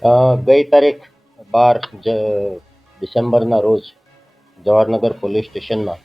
ગઈ તારીખ બાર ડિસેમ્બરના રોજ જવાહરનગર પોલીસ સ્ટેશનમાં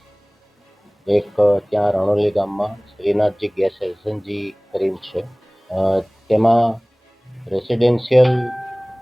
એક, ત્યાં રણોલી ગામમાં શ્રીનાથજી ગેસ એજન્સી કરીને છે. તેમાં રેસિડેન્શિયલ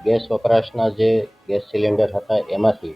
ગેસ વપરાશના જે ગેસ સિલિન્ડર હતા, એમાંથી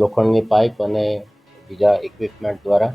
લોખંડની પાઇપ અને બીજા ઇક્વિપમેન્ટ દ્વારા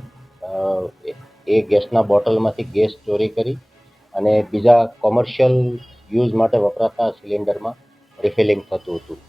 એ ગેસના બોટલમાંથી ગેસ ચોરી કરી અને બીજા કોમર્શિયલ યુઝ માટે વપરાતા સિલિન્ડરમાં રિફિલિંગ થતું હતું.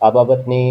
આ બાબતની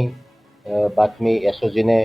બાતમી એસઓજીને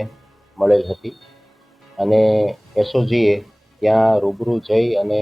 મળેલ હતી અને એસઓજીએ ત્યાં રૂબરૂ જઈ અને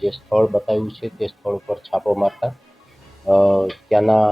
જે સ્થળ બતાવ્યું છે તે સ્થળ ઉપર છાપો મારતા ત્યાંના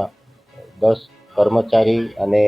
દસ કર્મચારી અને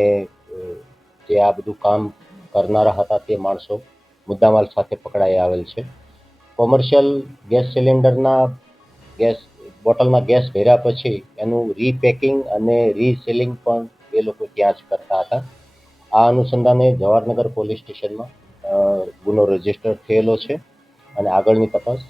જે આ બધું કામ કરનારા હતા તે માણસો મુદ્દામાલ સાથે પકડાઈ આવેલ છે. કોમર્શિયલ ગેસ સિલિન્ડરના ગેસ બોટલમાં ગેસ ભર્યા પછી એનું રીપેકિંગ અને રીસેલિંગ પણ એ લોકો ત્યાં જ કરતા હતા. આ અનુસંધાને જવાહરનગર પોલીસ સ્ટેશનમાં ગુનો રજિસ્ટર થયેલો છે અને આગળની તપાસ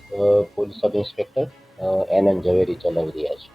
police sub inspector N N Zaveri ચલાવી રહ્યા છે?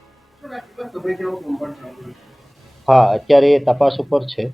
હા અત્યારે એ તપાસ ઉપર છે.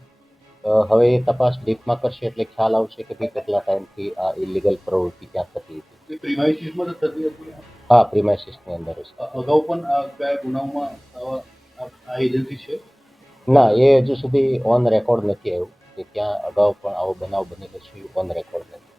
હવે એ તપાસ ડીપમાં કરશે એટલે ખ્યાલ આવશે કે ભાઈ કેટલા ટાઈમથી આ ઇલીગલ પ્રવૃત્તિ ત્યાં થતી હતી. હા પ્રિમાઇસીસની અંદર અગાઉ પણ કયા ગુનાઓમાં આ એજન્સી છે? ના એ હજુ સુધી ઓન રેકોર્ડ નથી આવ્યું કે ત્યાં અગાઉ પણ આવો બનાવ બનેલો છે ઓન રેકોર્ડ નથી.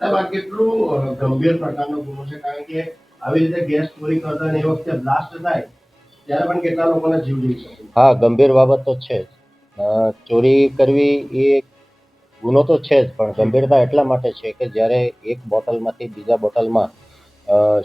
સાહેબ આ કેટલું ગંભીર પ્રકારનો ગુનો છે? કારણ કે આવી રીતે ગેસ ચોરી કરતા એ વખતે બ્લાસ્ટ થાય ત્યારે પણ કેટલા લોકોના જીવ જઈ શકે? હા ગંભીર બાબત તો છે જ. ચોરી કરવી એ ગુનો તો છે જ, પણ ગંભીરતા એટલા માટે છે કે જ્યારે એક બોટલમાંથી બીજા બોટલમાં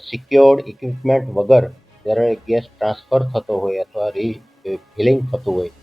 સિક્યોર્ડ ઇક્વિપમેન્ટ વગર જ્યારે ગેસ ટ્રાન્સફર થતો હોય અથવા રી ફિલિંગ થતું હોય,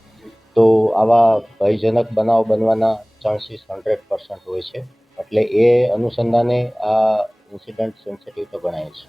તો આવા ભયજનક બનાવ બનવાના ચાન્સીસ હંડ્રેડ પર્સન્ટ હોય છે. એટલે એ અનુસંધાને આ ઇન્સિડન્ટ સેન્સિટિવ તો ગણાય છે.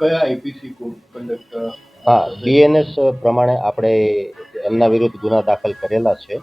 કયા આઈપીસી કોડ કન્ડક્ટ હા બીએનએસ પ્રમાણે આપણે એમના વિરુદ્ધ ગુના દાખલ કરેલા છે.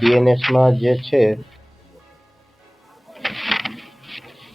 બીએનએસમાં જે છે,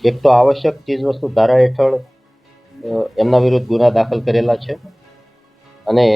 એક તો આવશ્યક ચીજવસ્તુ ધારા હેઠળ એમના વિરુદ્ધ ગુના દાખલ કરેલા છે. અને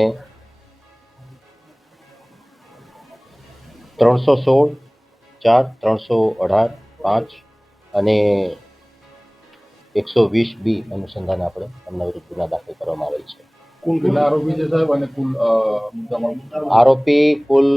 ત્રણસો સોળ, ચાર, ત્રણસો અઢાર, પાંચ અને એકસો વીસ બી અનુસંધાન આપણે એમના વિરુદ્ધ ગુના દાખલ કરવામાં આવેલ છે. કુલ કેટલા આરોપી છે સાહેબ અને કુલ આરોપી કુલ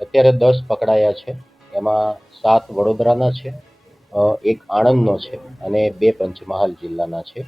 અત્યારે દસ પકડાયા છે. એમાં સાત વડોદરાના છે એક આણંદનો છે અને બે પંચમહાલ જિલ્લાના છે.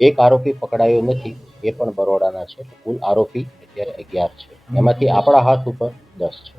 એક આરોપી પકડાયો નથી એ પણ બરોડાના છે. કુલ આરોપી અત્યારે અગિયાર છે. એમાંથી આપણા હાથ ઉપર દસ છે.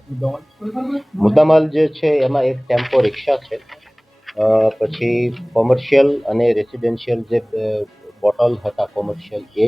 મુદ્દામાલ જે છે એમાં એક ટેમ્પો રિક્ષા છે. પછી કોમર્શિયલ અને રેસિડેન્શિયલ જે બોટલ હતા કોમર્શિયલ એ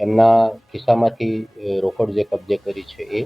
એમના ખિસ્સામાંથી રોકડ જે કબજે કરી છે એ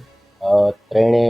ત્રણે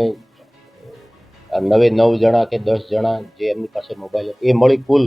નવે નવ જણા કે દસ જણા જે એમની પાસે મોબાઈલ એ મળી કુલ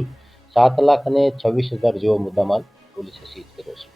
સાત લાખ અને છવ્વીસ હજાર જેવો મુદ્દામાલ પોલીસે સીઝ કર્યો છે.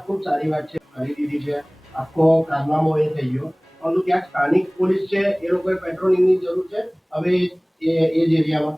ખૂબ સારી વાત છે કરી દીધી છે. આખો કારનામો એ થઈ ગયો. પરંતુ ક્યાંક સ્થાનિક પોલીસ છે એ લોકોએ પેટ્રોલિંગની જરૂર છે? હવે એ એ જ એરિયામાં?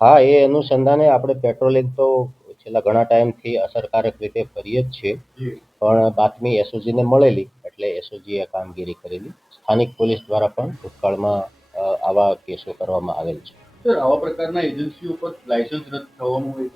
હા એ અનુસંધાને આપણે પેટ્રોલિંગ તો છેલ્લા ઘણા ટાઈમથી અસરકારક રીતે કરીએ જ છે પણ બાતમી એસઓજીને મળેલી એટલે એસઓજીએ કામગીરી કરેલી. સ્થાનિક પોલીસ દ્વારા પણ ભૂતકાળમાં આવા કેસો કરવામાં આવેલ છે. સર આવા પ્રકારના એજન્સીઓ પર લાયસન્સ રદ થવાનું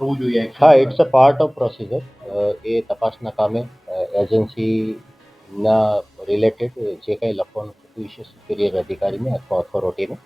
થવું જોઈએ હા it's a part of procedure એ તપાસના કામે એજન્સીના રિલેટેડ જે કંઈ લખવાનું થતું હશે સુપિરિયર અધિકારીને અથવા ઓથોરિટીને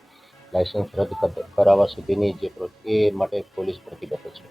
લાયસન્સ રદ કરાવવા સુધીની જે એ માટે પોલીસ પ્રતિબદ્ધ છે.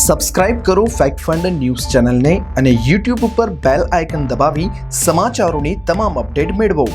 સબસ્ક્રાઇબ કરો ફેક્ટ ફંડ ન્યૂઝ ચેનલને અને યુટ્યુબ ઉપર બેલ આઇકન દબાવી સમાચારોની તમામ અપડેટ મેળવો.